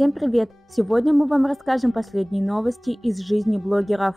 Всем привет! Сегодня мы вам расскажем последние новости из жизни блогеров.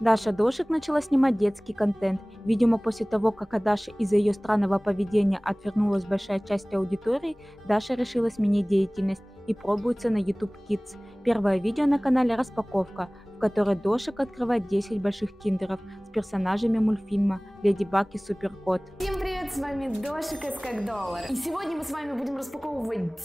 Даша Дошик начала снимать детский контент. Видимо, после того, как от Даши из-за ее странного поведения отвернулась большая часть аудитории, Даша решила сменить деятельность и пробуется на YouTube Kids. Первое видео на канале «Распаковка», в которой Дошик открывает 10 больших киндеров с персонажами мультфильма «Леди Баг и Суперкот». Всем привет, с вами Дошик из как доллар. И сегодня мы с вами будем распаковывать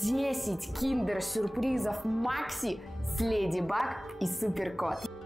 10 киндер-сюрпризов Макси с Леди Баг и Суперкот.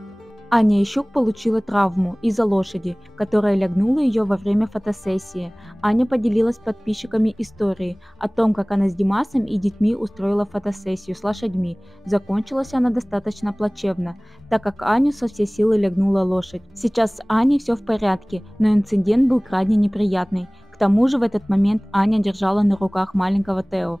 Аня Ищук получила травму из-за лошади, которая лягнула ее во время фотосессии. Аня поделилась с подписчиками историей о том, как она с Димасом и детьми устроила фотосессию с лошадьми. Закончилась она достаточно плачевно, так как Аню со всей силы лягнула лошадь. Сейчас с Аней все в порядке, но инцидент был крайне неприятный. К тому же в этот момент Аня держала на руках маленького Тео,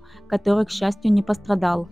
который, к счастью, не пострадал.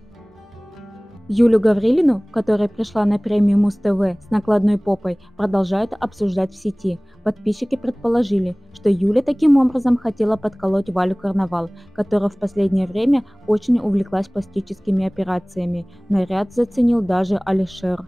Юлю Гаврилину, которая пришла на премию Муз-ТВ с накладной попой, продолжают обсуждать в сети. Подписчики предположили, что Юля таким образом хотела подколоть Валю Карнавал, которая в последнее время очень увлеклась пластическими операциями. Наряд заценил даже Алишер.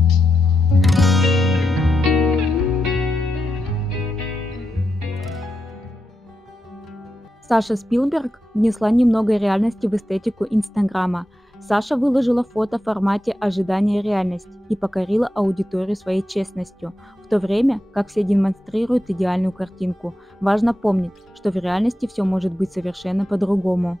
Саша Спилберг внесла немного реальности в эстетику Инстаграма. Саша выложила фото в формате ожидания реальность и покорила аудиторию своей честностью, в то время как все демонстрируют идеальную картинку. Важно помнить, что в реальности все может быть совершенно по-другому.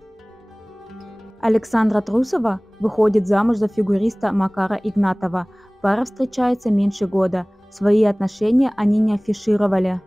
Александра Трусова выходит замуж за фигуриста Макара Игнатова. Пара встречается меньше года. Свои отношения они не афишировали.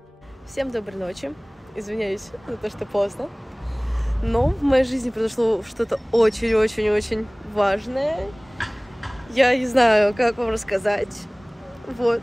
Всем доброй ночи. Извиняюсь за то, что поздно. Но в моей жизни произошло что-то очень-очень-очень важное. Я не знаю, как вам рассказать. Вот.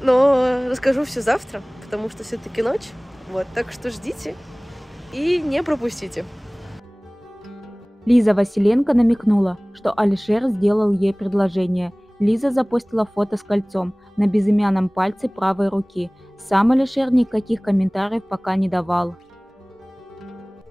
Но расскажу все завтра, потому что все-таки ночь. Вот, так что ждите и не пропустите. Лиза Василенко намекнула, что Алишер сделал ей предложение – Лиза запостила фото с кольцом на безымянном пальце правой руки. Сам Алишер никаких комментариев пока не давал.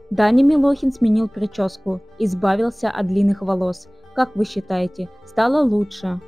Даня Милохин сменил прическу, избавился от длинных волос. Как вы считаете, стало лучше?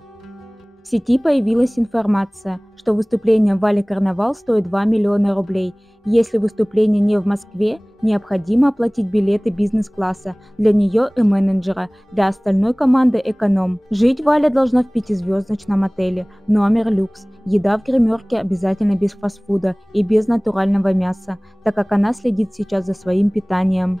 Сети появилась информация, что выступление Вали Карнавал стоит 2 миллиона рублей. Если выступление не в Москве, необходимо оплатить билеты бизнес-класса для нее и менеджера, для остальной команды эконом. Жить Валя должна в пятизвездочном отеле, номер люкс. Еда в гримерке обязательно без фастфуда и без натурального мяса, так как она следит сейчас за своим питанием.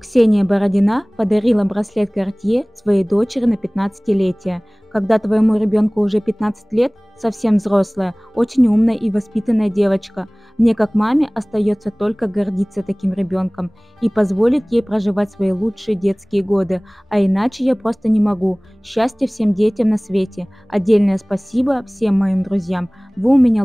Ксения Бородина подарила браслет Cartier своей дочери на 15-летие. Когда твоему ребенку уже 15 лет, совсем взрослая, очень умная и воспитанная девочка. Мне как маме остается только гордиться таким ребенком и позволить ей проживать свои лучшие детские годы, а иначе я просто не могу. Счастья всем детям на свете. Отдельное спасибо всем моим друзьям. Вы у меня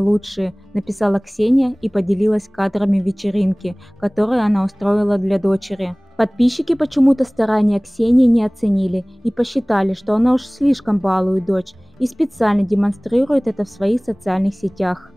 лучшие, написала Ксения и поделилась кадрами вечеринки, которую она устроила для дочери. Подписчики почему-то старания Ксении не оценили и посчитали, что она уж слишком балует дочь и специально демонстрирует это в своих социальных сетях.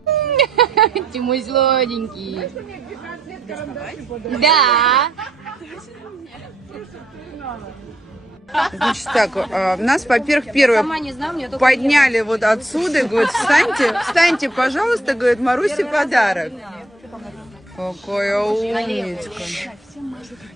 Ты мой сладенький. Да. Значит так, а, нас, во-первых, первое подняли вот отсюда, говорит, встаньте, встаньте, пожалуйста, говорит, Марусе подарок. Какая умничка.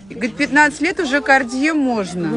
И, говорит, 15 лет уже кардье можно.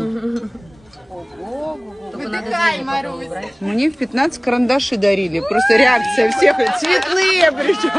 Выдыхай, Марусь. Мне в 15 карандаши дарили. Просто реакция всех. Цветные причем.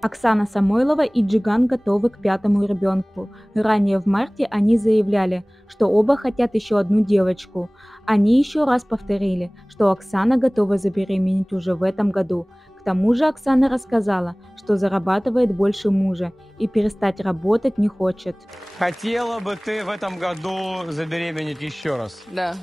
Оксана Самойлова и Джиган готовы к пятому ребенку. Ранее в марте они заявляли, что оба хотят еще одну девочку. Они еще раз повторили, что Оксана готова забеременеть уже в этом году. К тому же Оксана рассказала, что зарабатывает больше мужа и перестать работать не хочет. Хотела бы ты в этом году забеременеть еще раз? Да.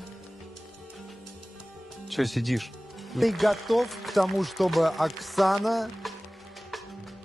Че сидишь? Ты готов к тому, чтобы Оксана,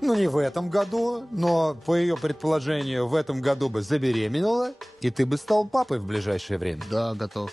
ну не в этом году, но по ее предположению в этом году бы забеременела, и ты бы стал папой в ближайшее время? Да, готов.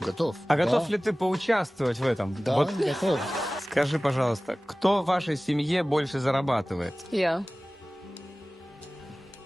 Готов. А готов Да. ли ты поучаствовать в этом? Да, Вот готов. скажи, пожалуйста, кто в вашей семье больше зарабатывает? Я.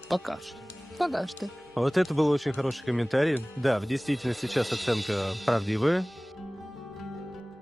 Пока что. Пока что. Вот это был очень хороший комментарий. Да, в действительности сейчас оценка правдивая.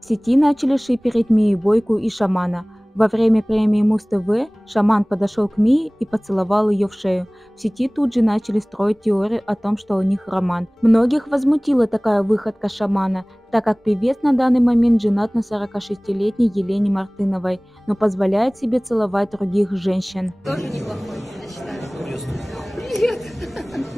В сети начали шиперить Мию Бойку и Шамана. Во время премии Муз-ТВ Шаман подошел к Мии и поцеловал ее в шею. В сети тут же начали строить теории о том, что у них роман. Многих возмутила такая выходка Шамана, так как певец на данный момент женат на 46-летней Елене Мартыновой, но позволяет себе целовать других женщин.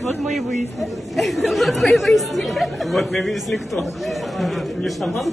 Вот мы выяснили, кто. Не шаман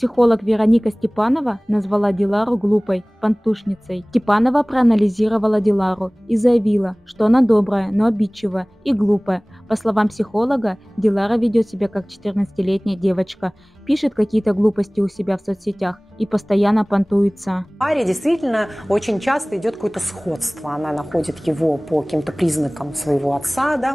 Психолог Вероника Степанова назвала Дилару глупой, пантушницей. Степанова проанализировала Дилару и заявила, что она добрая, но обидчивая и глупая. По словам психолога, Дилара ведет себя как 14-летняя девочка, пишет какие-то глупости у себя в соцсетях и постоянно понтуется. паре действительно очень часто идет какое-то сходство. Она находит его по каким-то признакам своего отца, да,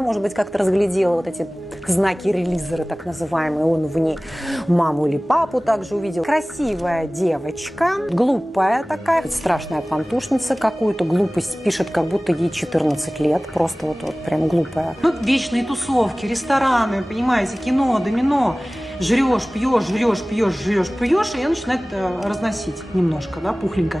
может быть, как-то разглядела вот эти знаки релизеры, так называемые, он в ней маму или папу также увидел. Красивая девочка, глупая такая, страшная пантушница, какую-то глупость пишет, как будто ей 14 лет, просто вот, вот прям глупая. Ну, вечные тусовки, рестораны, понимаете, кино, домино. Жрешь, пьешь, жрешь, пьешь, жрешь, пьешь, и ее начинает э, разносить немножко, да, пухленько.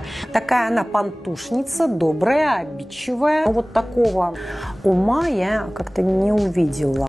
Такая она пантушница, добрая, обидчивая. Но вот такого ума я как-то не увидела.